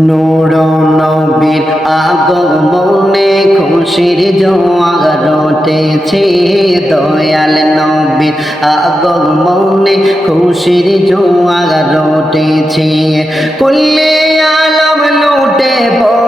নূর নবীর আগমনে খুশির জোয়ার রটেছে দয়াল নবীর আগমনে খুশির জোয়ার রটেছে কুল্লে আলম লুটে পড়ে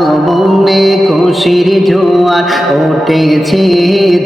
আগমনে খুশির জোয়ার উঠেছে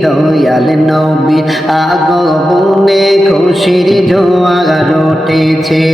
দয়াল নবী। আগমনে খুশির জোয়ার উঠেছে।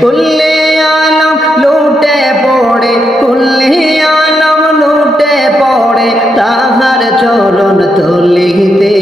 কুল্লে আলম লুটে পড়ে, কুল্লে আলম লুটে পড়ে, তাহার চরণ তলিতে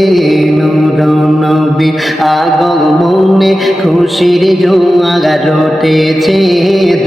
নবী। আগমনে খুশির জোয়ার উঠেছে।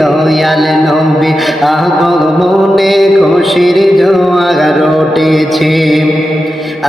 দয়াল নবী, আগমনে খুশির জোয়ার উঠেছে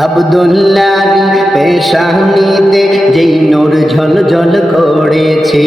আবদুল্লারি পেশানিতে যেই নূর ঝল ঝল করেছে,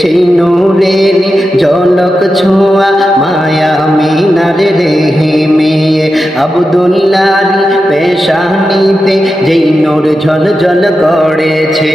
সেই নূরের জলক ছোঁয়া মায়া মিনার রেহে মেয়ে। আবদুল্লারি পেশানিতে যেই নূর ঝল ঝল করেছে।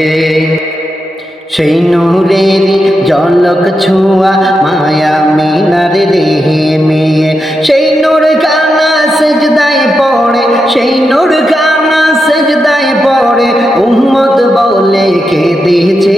সেই নূরের জলক ছোঁয়া মায়া মিনার রেহে মেয়ে। সেই নূর কানা সেজদায় পড়ে, সেই নূর কানা সেজদায় পড়ে, উম্মত বলে কে দিয়েছে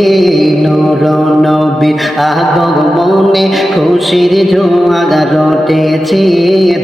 নূর নবীর আগমনে খুশির জোয়াগা রটেছে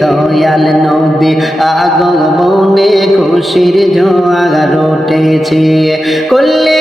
দয়াল নবীর আগমনে খুশির জোয়াগা রটেছে। করলে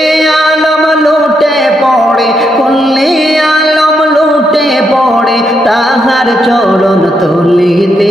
চরণ তলিতে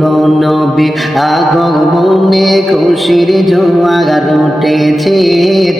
নূর নবী, আগমনে খুশির জোয়াগা রটেছে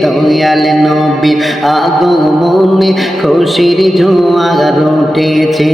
দয়াল নবী, আগমনে খুশির জোয়াগা রটেছে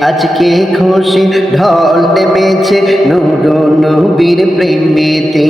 আজকে খুশি ঢল দেবেছে নূর নবীর প্রেমেতে।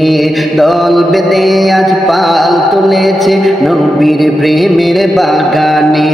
দল বেদে আজ পাল তুলেছে নবীর প্রেমের বাগানে।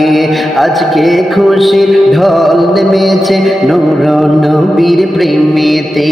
আজকে খুশির ঢল নেমেছে নূর নবীর প্রেমেতে।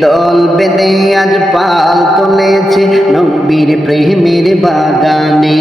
দল বেদে আজ পাল তুলেছে নবীর প্রেমের বাগানে।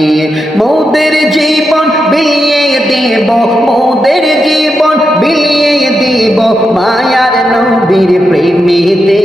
মোদের জীবন বিলিয়ে দেব মোদের জীবন বিলিয়ে দেব, মায়ার নবীর প্রেমেতে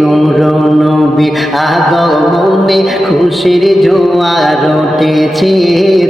নূর নবী। আগমনে খুশির জোয়ার উঠেছে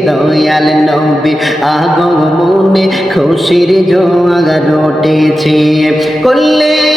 দয়াল নবী। আগমনে খুশির জোয়ার উঠেছে। করলে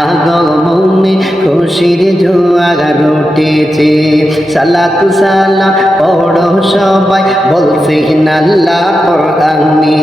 আগমনে খুশির জোয়ার উঠেছে সালাতু সালাম পড়ো সবাই, বলছে নাল্লা কোরআনে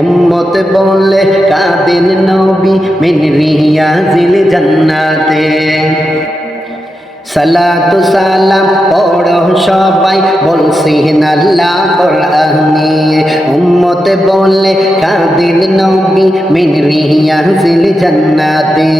উম্মত বলে, কাদিন নবী মিন রিয়াজিল জান্নাতে। সালাতু সালাম পড়ো সবাই, বলছি আল্লাহ কোরআনে উম্মত বলে কাদিন নবী, মিন রিয়াজিল জান্নাতে।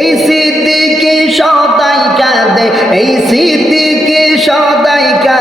এই সিদ্দিকে সদাই কাঁদে, এই সিদ্দিকে সদাই কাঁদে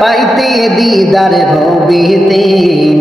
পাইতে দিদার ভবিতে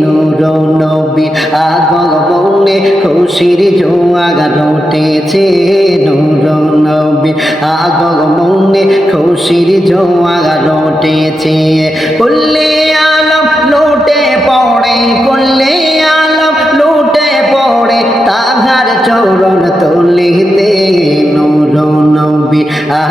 নূর নবী। বনে খুশির জোয়াগা রটেছে নূর নবী। আগমনে খুশির জোয়াগা রটেছে। কুল্লে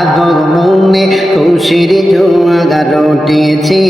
আগমনে খুশির জোয়াগা রটেছে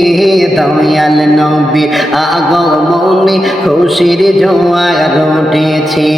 দয়াল নবী আগমনে খুশির জোয়াগা রটেছে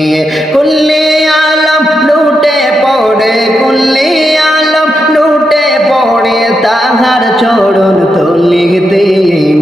কুল্লে আলম লুটে পড়ে, কুল্লে আলম লুটে পড়ে, তাহার চরণ তলিতে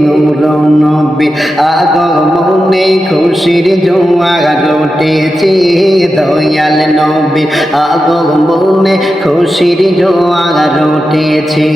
নূর নবী আগমনে খুশির জোয়ার রটেছে দয়াল নবী। আগমনে খুশির জোয়ার রটেছে